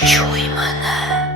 Почуй мене.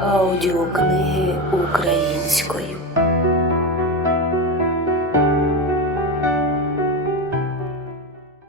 Аудіокниги українською.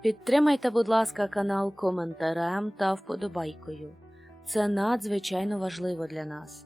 Підтримайте, будь ласка, канал коментарем та вподобайкою. Це надзвичайно важливо для нас.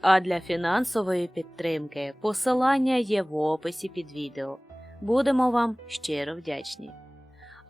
А для фінансової підтримки посилання є в описі під відео. Будемо вам щиро вдячні.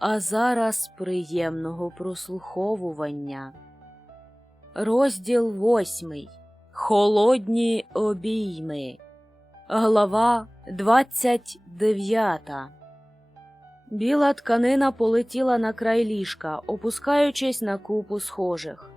А зараз приємного прослуховування. Розділ восьмий. Холодні обійми. Глава двадцять дев'ята. Біла тканина полетіла на край ліжка, опускаючись на купу схожих.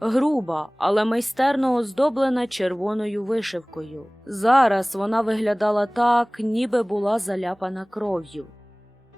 Груба, але майстерно оздоблена червоною вишивкою. Зараз вона виглядала так, ніби була заляпана кров'ю.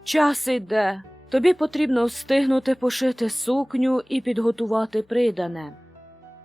Час іде. Тобі потрібно встигнути пошити сукню і підготувати придане.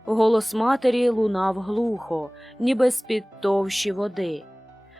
Голос матері лунав глухо, ніби з-під товщі води.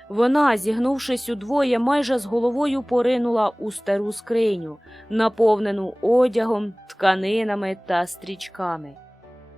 Вона, зігнувшись удвоє, майже з головою поринула у стару скриню, наповнену одягом, тканинами та стрічками.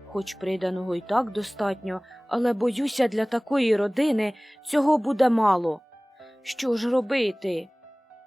Хоч приданого й так достатньо, але боюся, для такої родини цього буде мало. Що ж робити?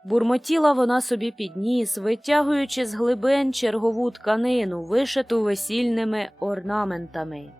Бурмотіла вона собі під ніс, витягуючи з глибин чергову тканину, вишиту весільними орнаментами.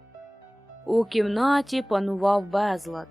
У кімнаті панував безлад.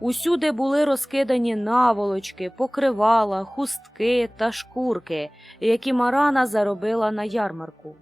Усюди були розкидані наволочки, покривала, хустки та шкурки, які Марана заробила на ярмарку.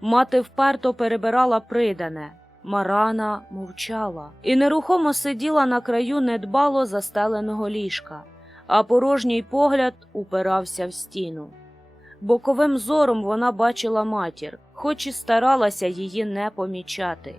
Мати вперто перебирала придане. Марана мовчала і нерухомо сиділа на краю недбало застеленого ліжка, а порожній погляд упирався в стіну. Боковим зором вона бачила матір, хоч і старалася її не помічати.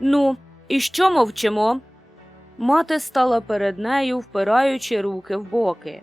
Ну, і що мовчимо? Мати стала перед нею, впираючи руки в боки.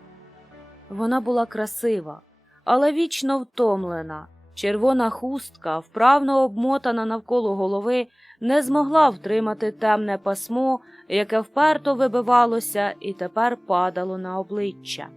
Вона була красива, але вічно втомлена. Червона хустка, вправно обмотана навколо голови, не змогла втримати темне пасмо, яке вперто вибивалося і тепер падало на обличчя.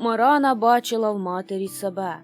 Марана бачила в матері себе,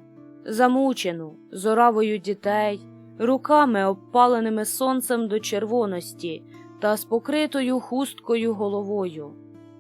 замучену, зоравою дітей, руками, обпаленими сонцем до червоності та з покритою хусткою головою,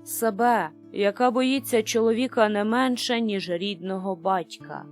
себе, яка боїться чоловіка не менше, ніж рідного батька.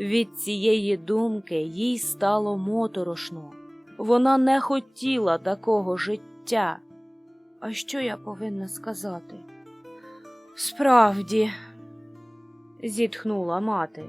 Від цієї думки їй стало моторошно. Вона не хотіла такого життя. А що я повинна сказати? Справді, зітхнула мати.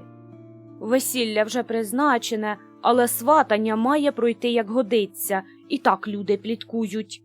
Весілля вже призначене, але сватання має пройти як годиться, і так люди пліткують.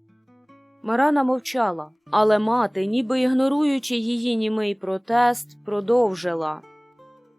Марана мовчала, але мати, ніби ігноруючи її німий протест, продовжила.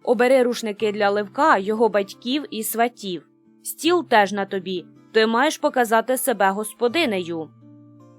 Обери рушники для Левка, його батьків і сватів. Стіл теж на тобі. Ти маєш показати себе господинею.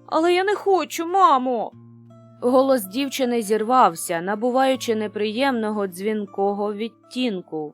Але я не хочу, мамо. Голос дівчини зірвався, набуваючи неприємного дзвінкого відтінку.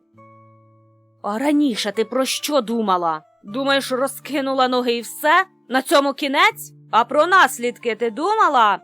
А раніше ти про що думала? Думаєш, розкинула ноги і все? На цьому кінець? А про наслідки ти думала?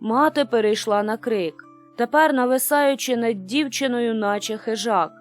Мати перейшла на крик, тепер нависаючи над дівчиною, наче хижак.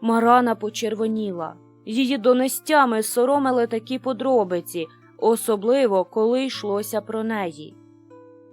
Марана почервоніла. Її донестями соромили такі подробиці, особливо коли йшлося про неї.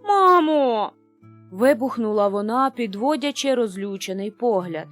Мамо. вибухнула вона, підводячи розлючений погляд.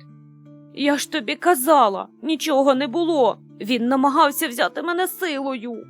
Я ж тобі казала, нічого не було. Він намагався взяти мене силою.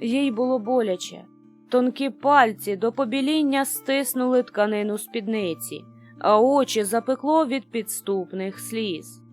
Їй було боляче. Тонкі пальці до побіління стиснули тканину спідниці, а очі запекло від підступних сліз.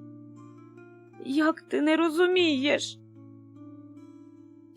Як ти не розумієш?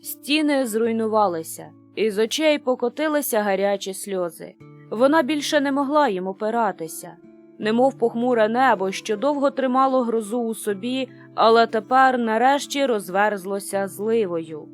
Стіни зруйнувалися, і з очей покотилися гарячі сльози. Вона більше не могла їм опиратися, немов похмуре небо, що довго тримало грозу у собі, але тепер нарешті розверзлося зливою.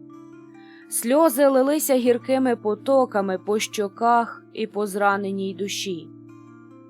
Сльози лилися гіркими потоками по щоках і по зраненій душі.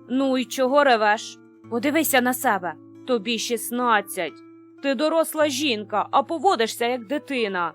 Ну й чого ревеш? Подивися на себе. Тобі шістнадцять. Ти доросла жінка, а поводишся як дитина.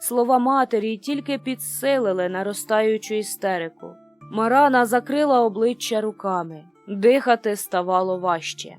Слова матері тільки підсилили наростаючу істерику. Марана закрила обличчя руками, дихати ставало важче.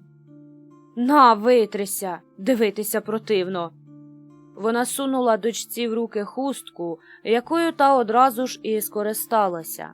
На, витрися, дивитися противно. Вона сунула дочці в руки хустку, якою та одразу ж і скористалася.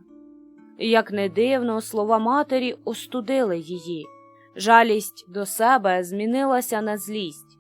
Як не дивно, слова матері остудили її. Жалість до себе змінилася на злість.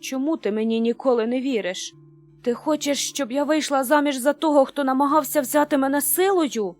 Чому ти мені ніколи не віриш? Ти хочеш, щоб я вийшла заміж за того, хто намагався взяти мене силою?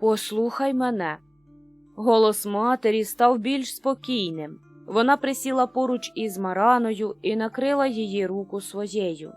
Послухай мене. Голос матері став більш спокійним. Вона присіла поруч із Мараною і накрила її руку своєю.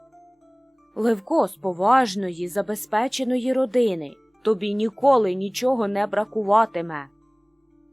Левко з поважної, забезпеченої родини. Тобі ніколи нічого не бракуватиме.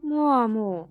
Мамо,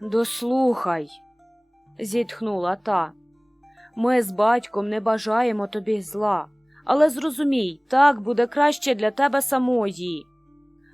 дослухай, зітхнула та. Ми з батьком не бажаємо тобі зла, але зрозумій, так буде краще для тебе самої.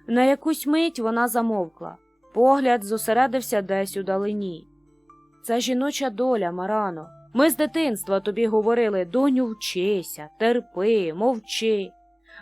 На якусь мить вона замовкла. Погляд зосередився десь у далині. Це жіноча доля, Марано. Ми з дитинства тобі говорили доню, вчися, терпи, мовчи.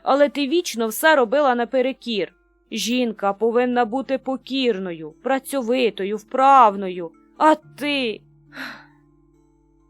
Але ти вічно все робила наперекір. Жінка повинна бути покірною, працьовитою, вправною, а ти.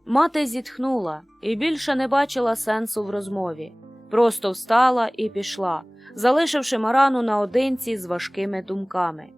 Мати зітхнула і більше не бачила сенсу в розмові. Просто встала і пішла, залишивши Марану наодинці з важкими думками.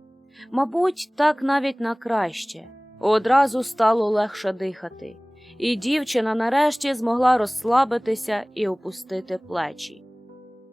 Мабуть, так навіть на краще. Одразу стало легше дихати, і дівчина нарешті змогла розслабитися і опустити плечі.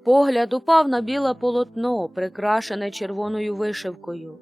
Погляд упав на біле полотно, прикрашене червоною вишивкою.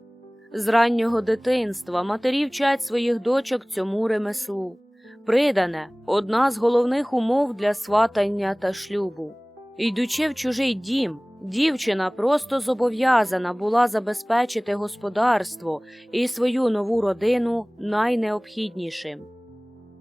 З раннього дитинства матері вчать своїх дочок цьому ремеслу. Придане одна з головних умов для сватання та шлюбу. Йдучи в чужий дім, дівчина просто зобов'язана була забезпечити господарство і свою нову родину найнеобхіднішим.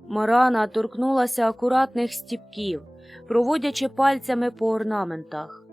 Марана торкнулася акуратних стіпків, проводячи пальцями по орнаментах.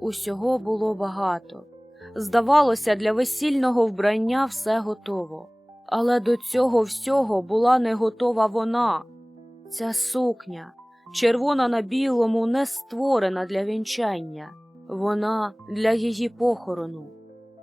Усього було багато. Здавалося, для весільного вбрання все готово. Але до цього всього була не готова вона. Ця сукня, червона на білому, не створена для вінчання, вона для її похорону.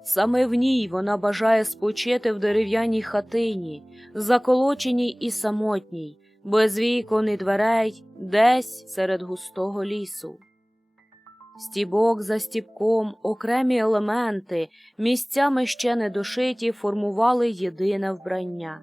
Саме в ній вона бажає спочити в дерев'яній хатині, заколоченій і самотній, без вікон і дверей, десь серед густого лісу. Стібок за стібком, окремі елементи, місцями ще не дошиті, формували єдине вбрання.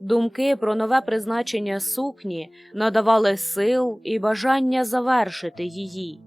Думки про нове призначення сукні надавали сил і бажання завершити її.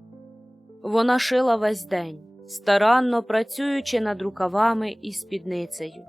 Вона шила весь день, старанно працюючи над рукавами і спідницею.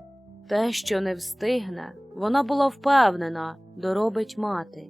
Те, що не встигне, вона була впевнена, доробить мати,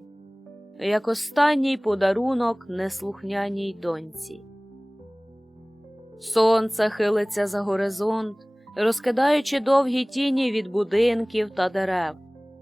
як останній подарунок неслухняній доньці. Сонце хилиться за горизонт, розкидаючи довгі тіні від будинків та дерев.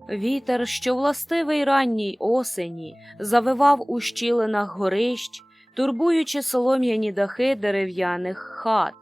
Вітер, що властивий ранній осені, завивав у щілинах горищ, турбуючи солом'яні дахи дерев'яних хат.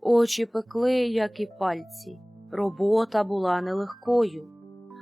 Очі пекли, як і пальці. Робота була нелегкою.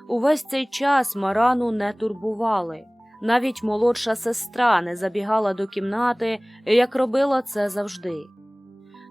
Увесь цей час Марану не турбували. Навіть молодша сестра не забігала до кімнати, як робила це завжди.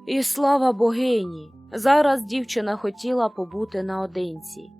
І слава богині, зараз дівчина хотіла побути наодинці.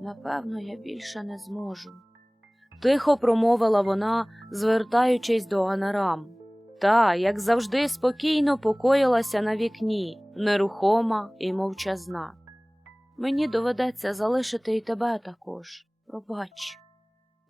Напевно, я більше не зможу, тихо промовила вона, звертаючись до Анарам. Та, як завжди, спокійно покоїлася на вікні, нерухома і мовчазна. Мені доведеться залишити і тебе також. Пробач.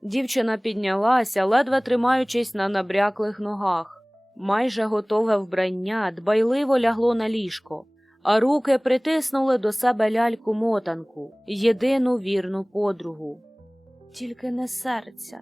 Дівчина піднялася, ледве тримаючись на набряклих ногах. Майже готове вбрання дбайливо лягло на ліжко, а руки притиснули до себе ляльку мотанку, єдину вірну подругу. Тільки не серця.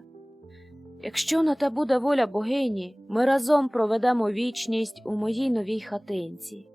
Якщо на те буде воля богині, ми разом проведемо вічність у моїй новій хатинці.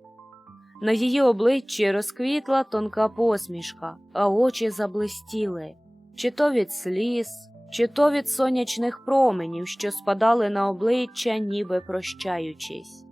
На її обличчі розквітла тонка посмішка, а очі заблистіли, чи то від сліз, чи то від сонячних променів, що спадали на обличчя, ніби прощаючись.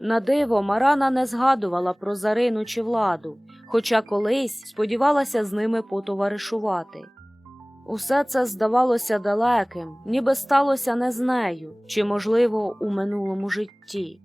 На диво Марана не згадувала про Зарину чи владу, хоча колись сподівалася з ними потоваришувати. Усе це здавалося далеким, ніби сталося не з нею, чи, можливо, у минулому житті.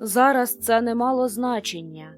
Зараз це не мало значення.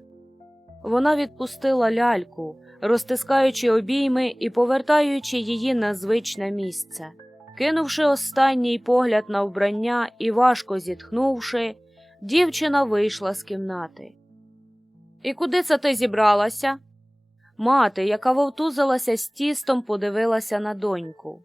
Вона відпустила ляльку, розтискаючи обійми і повертаючи її на звичне місце. Кинувши останній погляд на вбрання і важко зітхнувши, дівчина вийшла з кімнати. І куди це ти зібралася? Мати, яка вовтузилася з тістом, подивилася на доньку.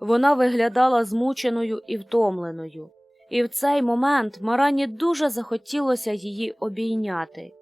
Вона виглядала змученою і втомленою, і в цей момент Марані дуже захотілося її обійняти.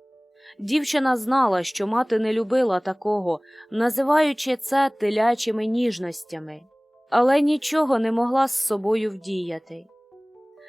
Дівчина знала, що мати не любила такого, називаючи це телячими ніжностями, але нічого не могла з собою вдіяти.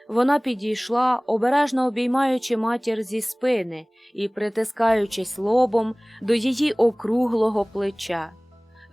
Вона підійшла, обережно обіймаючи матір зі спини і притискаючись лобом до її округлого плеча.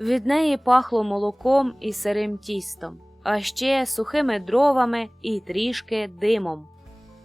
Від неї пахло молоком і сирим тістом, а ще сухими дровами і трішки димом.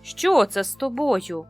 Що це з тобою?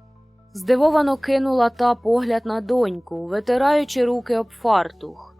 Здивовано кинула та погляд на доньку, витираючи руки об фартух.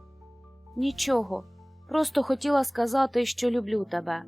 Нічого, просто хотіла сказати, що люблю тебе.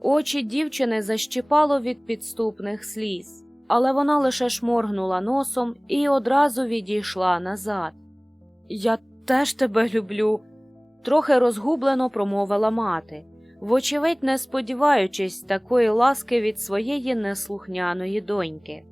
Очі дівчини защипало від підступних сліз, але вона лише шморгнула носом і одразу відійшла назад. Я теж тебе люблю, трохи розгублено промовила мати, вочевидь, не сподіваючись такої ласки від своєї неслухняної доньки.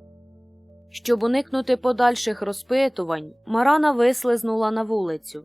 Щоб уникнути подальших розпитувань, Марана вислизнула на вулицю.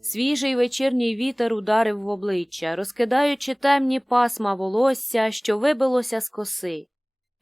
Свіжий вечірній вітер ударив в обличчя, розкидаючи темні пасма волосся, що вибилося з коси.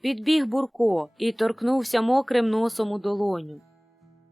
Підбіг Бурко і торкнувся мокрим носом у долоню.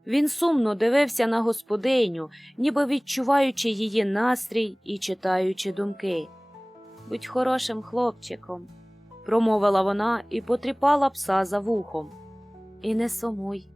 Він сумно дивився на господиню, ніби відчуваючи її настрій і читаючи думки. Будь хорошим хлопчиком, промовила вона і потріпала пса за вухом. І не сумуй.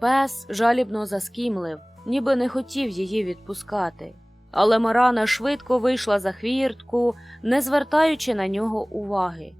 Пес жалібно заскімлив, ніби не хотів її відпускати, але Марана швидко вийшла за хвіртку, не звертаючи на нього уваги.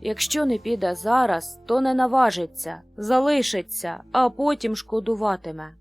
Якщо не піде зараз, то не наважиться, залишиться, а потім шкодуватиме.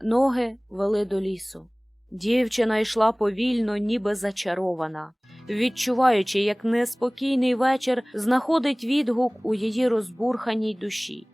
Ноги вели до лісу. Дівчина йшла повільно, ніби зачарована, відчуваючи, як неспокійний вечір знаходить відгук у її розбурханій душі.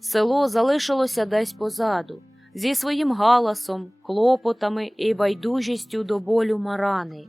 Село залишилося десь позаду, зі своїм галасом, клопотами і байдужістю до болю марани.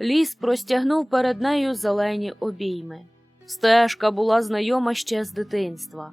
Ліс простягнув перед нею зелені обійми. Стежка була знайома ще з дитинства.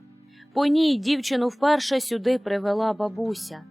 По ній дівчину вперше сюди привела бабуся.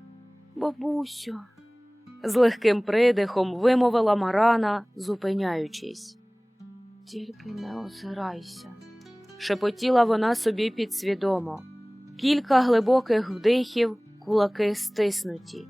Бабусю. З легким придихом вимовила Марана, зупиняючись. Тільки не озирайся, шепотіла вона собі підсвідомо. Кілька глибоких вдихів, кулаки стиснуті.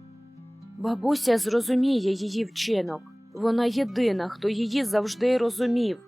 Бабуся зрозуміє її вчинок. Вона єдина, хто її завжди розумів.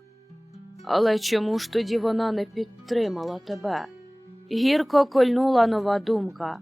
Але чому ж тоді вона не підтримала тебе? Гірко кольнула нова думка.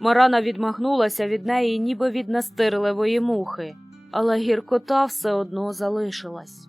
Марана відмахнулася від неї, ніби від настирливої мухи, але гіркота все одно залишилась.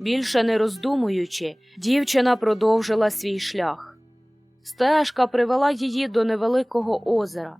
Більше не роздумуючи, дівчина продовжила свій шлях. Стежка привела її до невеликого озера.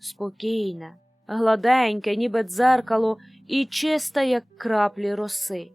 Спокійне, гладеньке, ніби дзеркало, і чисте, як краплі роси.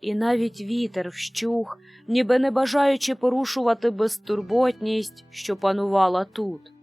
І навіть вітер вщух, ніби не бажаючи порушувати безтурботність, що панувала тут.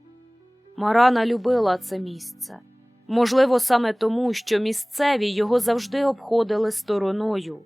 Марана любила це місце. Можливо, саме тому, що місцеві його завжди обходили стороною.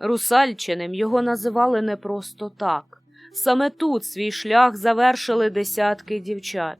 Русальчиним його називали не просто так. Саме тут свій шлях завершили десятки дівчат.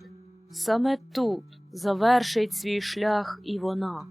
Саме тут завершить свій шлях і вона.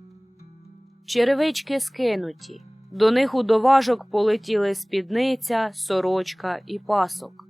Черевички скинуті, до них у доважок полетіли спідниця, сорочка і пасок.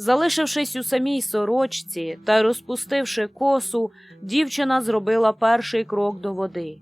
Залишившись у самій сорочці та розпустивши косу, дівчина зробила перший крок до води.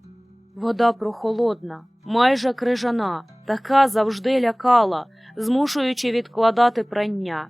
Вода прохолодна, майже крижана, така завжди лякала, змушуючи відкладати прання.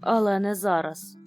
Але не зараз.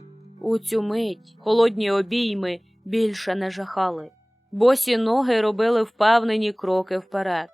У цю мить холодні обійми більше не жахали. Босі ноги робили впевнені кроки вперед.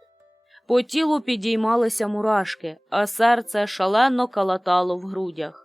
По тілу підіймалися мурашки, а серце шалено калатало в грудях.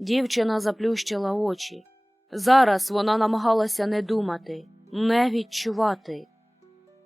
Дівчина заплющила очі. Зараз вона намагалася не думати, не відчувати.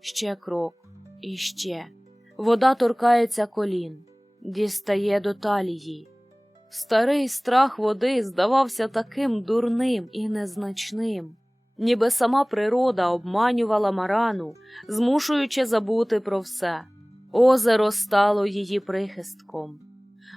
Ще крок, і ще. Вода торкається колін, дістає до талії. Старий страх води здавався таким дурним і незначним, ніби сама природа обманювала Марану, змушуючи забути про все. Озеро стало її прихистком.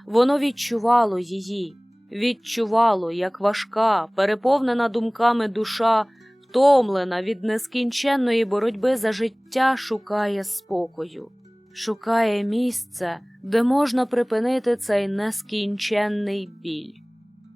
Воно відчувало її, відчувало, як важка, переповнена думками душа, втомлена від нескінченної боротьби за життя, шукає спокою, шукає місце, де можна припинити цей нескінченний біль.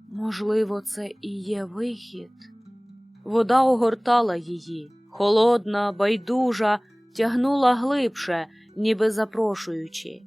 Можливо, це і є вихід. Вода огортала її, холодна, байдужа, тягнула глибше, ніби запрошуючи.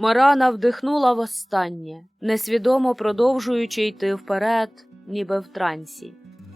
Марана вдихнула востаннє, несвідомо продовжуючи йти вперед, ніби в трансі.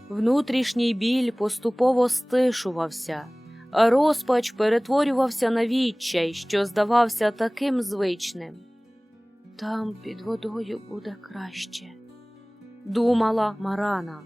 Внутрішній біль поступово стишувався, а розпач перетворювався на відчай, що здавався таким звичним. Там під водою буде краще, думала Марана.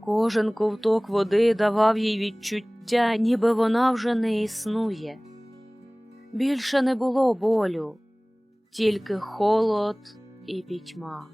Кожен ковток води давав їй відчуття, ніби вона вже не існує. Більше не було болю, тільки холод і пітьма.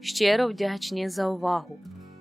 Щиро вдячні за увагу.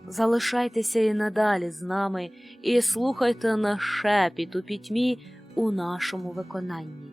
Залишайтеся і надалі з нами і слухайте на шепіт у пітьмі у нашому виконанні.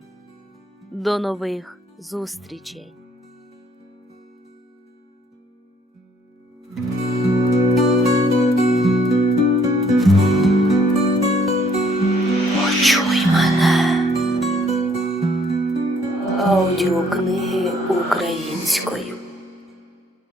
До нових зустрічей! Аудіокниги українською.